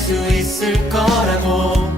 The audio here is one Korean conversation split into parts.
수 있을 거라고.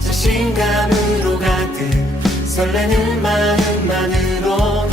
자신감으로 가득 설레는 마음만으로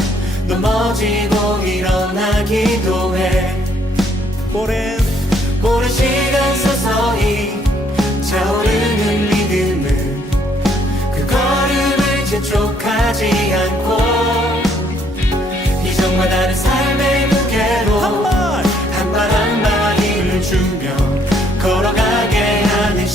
넘어지고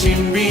in.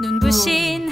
눈부신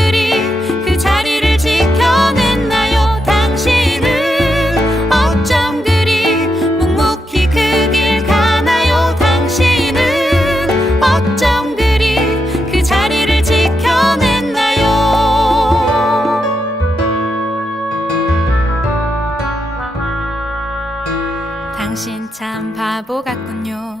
당신 참 바보 같군요.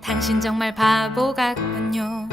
당신 정말 바보 같군요.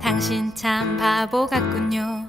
당신 참 바보 같군요.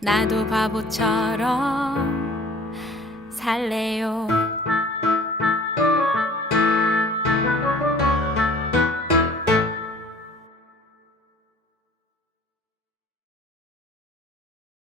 나도 바보처럼 살래요.